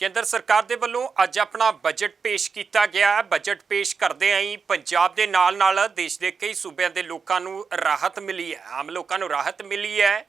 ਕੇਂਦਰ ਸਰਕਾਰ ਦੇ ਵੱਲੋਂ ਅੱਜ ਆਪਣਾ ਬਜਟ ਪੇਸ਼ ਕੀਤਾ ਗਿਆ ਹੈ। ਬਜਟ ਪੇਸ਼ ਕਰਦੇ ਆਂ ਹੀ ਪੰਜਾਬ ਦੇ ਨਾਲ ਨਾਲ ਦੇਸ਼ ਦੇ ਕਈ ਸੂਬਿਆਂ ਦੇ ਲੋਕਾਂ ਨੂੰ ਰਾਹਤ ਮਿਲੀ ਹੈ। ਆਮ ਲੋਕਾਂ ਨੂੰ ਰਾਹਤ ਮਿਲੀ ਹੈ।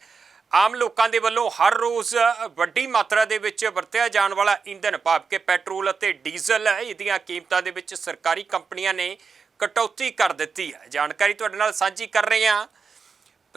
ਆਮ ਲੋਕਾਂ ਦੇ ਵੱਲੋਂ ਹਰ ਰੋਜ਼ ਵੱਡੀ ਮਾਤਰਾ ਦੇ ਵਿੱਚ ਵਰਤਿਆ ਜਾਣ ਵਾਲਾ ਇੰਧਨ, ਭਾਵ ਕਿ ਪੈਟਰੋਲ ਅਤੇ ਡੀਜ਼ਲ ਹੈ ਇਹਦੀਆਂ ਕੀਮਤਾਂ ਦੇ ਵਿੱਚ ਸਰਕਾਰੀ ਕੰਪਨੀਆਂ ਨੇ ਕਟੌਤੀ ਕਰ ਦਿੱਤੀ ਹੈ। ਜਾਣਕਾਰੀ ਤੁਹਾਡੇ ਨਾਲ ਸਾਂਝੀ ਕਰ ਰਹੇ ਹਾਂ।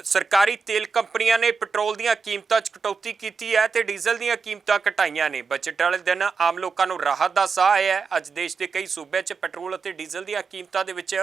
ਸਰਕਾਰੀ ਤੇਲ ਕੰਪਨੀਆਂ ਨੇ ਪੈਟਰੋਲ ਦੀਆਂ ਕੀਮਤਾਂ 'ਚ ਕਟੌਤੀ ਕੀਤੀ ਹੈ ਤੇ ਡੀਜ਼ਲ ਦੀਆਂ ਕੀਮਤਾਂ ਘਟਾਈਆਂ ਨੇ। ਬਜਟ ਵਾਲੇ ਦਿਨ ਆਮ ਲੋਕਾਂ ਨੂੰ ਰਾਹਤ ਦਾ ਸਾਹ ਆਇਆ ਹੈ। ਅੱਜ ਦੇਸ਼ ਦੇ ਕਈ ਸੂਬਿਆਂ 'ਚ ਪੈਟਰੋਲ ਅਤੇ ਡੀਜ਼ਲ ਦੀਆਂ ਕੀਮਤਾਂ ਦੇ ਵਿੱਚ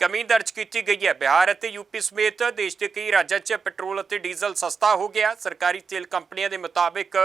ਕਮੀ ਦਰਜ ਕੀਤੀ ਗਈ ਹੈ। ਬਿਹਾਰ ਅਤੇ ਯੂਪੀ ਸਮੇਤ ਦੇਸ਼ ਦੇ ਕਈ ਰਾਜਾਂ 'ਚ ਪੈਟਰੋਲ ਅਤੇ ਡੀਜ਼ਲ ਸਸਤਾ ਹੋ ਗਿਆ। ਸਰਕਾਰੀ ਤੇਲ ਕੰਪਨੀਆਂ ਦੇ ਮੁਤਾਬਿਕ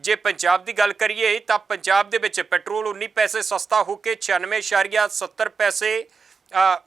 ਜੇ ਪੰਜਾਬ ਦੀ ਗੱਲ ਕਰੀਏ ਤਾਂ ਪੰਜਾਬ ਦੇ ਵਿੱਚ ਪੈਟਰੋਲ 19 ਪੈਸੇ ਸਸਤਾ ਹੋ ਕੇ 96.70 ਪੈਸੇ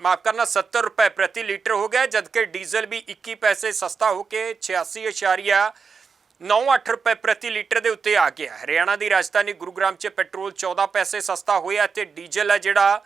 ਮਾਫ ਕਰਨਾ 70 ਰੁਪਏ ਪ੍ਰਤੀ ਲੀਟਰ ਹੋ ਗਿਆ ਜਦਕਿ ਡੀਜ਼ਲ ਵੀ 21 ਪੈਸੇ ਸਸਤਾ ਹੋ ਕੇ 86.98 ਰੁਪਏ ਪ੍ਰਤੀ ਲੀਟਰ ਦੇ ਉੱਤੇ ਆ ਗਿਆ। ਹਰਿਆਣਾ ਦੀ ਰਾਜਧਾਨੀ ਗੁਰੂਗ੍ਰਾਮ 'ਚ ਪੈਟਰੋਲ 14 ਪੈਸੇ ਸਸਤਾ ਹੋਇਆ ਤੇ ਡੀਜ਼ਲ ਹੈ ਜਿਹੜਾ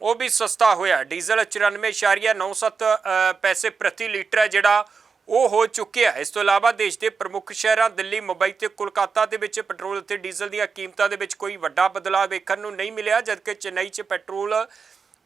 ਉਹ ਵੀ ਸਸਤਾ ਹੋਇਆ। ਡੀਜ਼ਲ 94.97 ਅ, ਪੈਸੇ ਪ੍ਰਤੀ ਲੀਟਰ ਹੈ ਜਿਹੜਾ ਉਹ ਹੋ ਚੁੱਕਿਆ ਇਸ ਤੋਂ ਇਲਾਵਾ ਦੇਸ਼ ਦੇ ਪ੍ਰਮੁੱਖ ਸ਼ਹਿਰਾਂ ਦਿੱਲੀ ਮੁੰਬਈ ਤੇ ਕੋਲਕਾਤਾ ਦੇ ਵਿੱਚ ਪੈਟਰੋਲ ਅਤੇ ਡੀਜ਼ਲ ਦੀਆਂ ਕੀਮਤਾਂ ਦੇ ਵਿੱਚ ਕੋਈ ਵੱਡਾ ਬਦਲਾਅ ਵੇਖਣ ਨੂੰ ਨਹੀਂ ਮਿਲਿਆ ਜਦਕਿ ਚੇਨਈ 'ਚ ਪੈਟਰੋਲ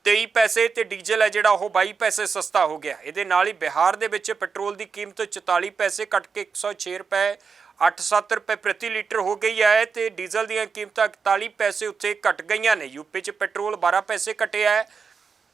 23 ਪੈਸੇ ਤੇ ਡੀਜ਼ਲ ਹੈ ਜਿਹੜਾ ਉਹ 22 ਪੈਸੇ ਸਸਤਾ ਹੋ ਗਿਆ। ਇਹਦੇ ਨਾਲ ਹੀ ਬਿਹਾਰ ਦੇ ਵਿੱਚ ਪੈਟਰੋਲ ਦੀ ਕੀਮਤ 44 ਪੈਸੇ ਘਟ ਕੇ 106 ਰੁਪਏ 87 ਰੁਪਏ ਪ੍ਰਤੀ ਲੀਟਰ ਹੋ ਗਈ ਹੈ ਤੇ ਡੀਜ਼ਲ ਦੀਆਂ ਕੀਮਤਾਂ 41 ਪੈਸੇ ਉੱਤੇ ਘਟ ਗਈਆਂ ਨੇ। ਯੂਪੀ 'ਚ ਪੈਟਰੋਲ 12 ਪੈਸੇ ਘਟਿਆ ਹੈ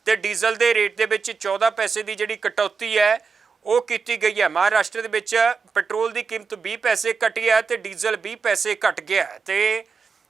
ਤੇ ਡੀਜ਼ਲ ਦੇ ਰੇਟ ਦੇ ਵਿੱਚ 14 ਪੈਸੇ ਦੀ ਜਿਹੜੀ ਕਟੌਤੀ ਹੈ ਉਹ ਕੀਤੀ ਗਈ ਹੈ। ਮਹਾਰਾਸ਼ਟਰ ਦੇ ਵਿੱਚ ਪੈਟਰੋਲ ਦੀ ਕੀਮਤ 20 ਪੈਸੇ ਘਟੀ ਹੈ ਤੇ ਡੀਜ਼ਲ 20 ਪੈਸੇ ਘਟ ਗਿਆ ਹੈ ਤੇ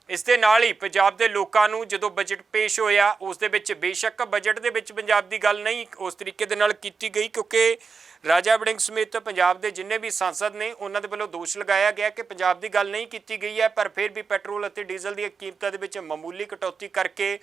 ਇਸ ਦੇ ਨਾਲ ਹੀ ਪੰਜਾਬ ਦੇ ਲੋਕਾਂ ਨੂੰ ਜਦੋਂ ਬਜਟ ਪੇਸ਼ ਹੋਇਆ, ਉਸ ਦੇ ਵਿੱਚ ਬੇਸ਼ੱਕ ਬਜਟ ਦੇ ਵਿੱਚ ਪੰਜਾਬ ਦੀ ਗੱਲ ਨਹੀਂ, ਉਸ ਤਰੀਕੇ ਦੇ ਨਾਲ ਕੀਤੀ ਗਈ ਕਿਉਂਕਿ ਰਾਜਾ ਵੜਿੰਗ ਸਮੇਤ ਪੰਜਾਬ ਦੇ ਜਿੰਨੇ ਵੀ ਸੰਸਦ ਨੇ, ਉਹਨਾਂ ਦੇ ਵੱਲੋਂ ਦੋਸ਼ ਲਗਾਇਆ ਗਿਆ ਕਿ ਪੰਜਾਬ ਦੀ ਗੱਲ ਨਹੀਂ ਕੀਤੀ ਗਈ ਹੈ, ਪਰ ਫਿਰ ਵੀ ਪੈਟਰੋਲ ਅਤੇ ਡੀਜ਼ਲ ਦੀਆਂ ਕੀਮਤਾਂ ਦੇ ਵਿੱਚ ਮਾਮੂਲੀ ਕਟੌਤੀ ਕਰਕੇ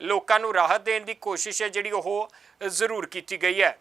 ਲੋਕਾਂ ਨੂੰ ਰਾਹਤ ਦੇਣ ਦੀ ਕੋਸ਼ਿਸ਼ ਹੈ ਜਿਹੜੀ ਉਹ ਜ਼ਰੂਰ ਕੀਤੀ ਗਈ ਹੈ।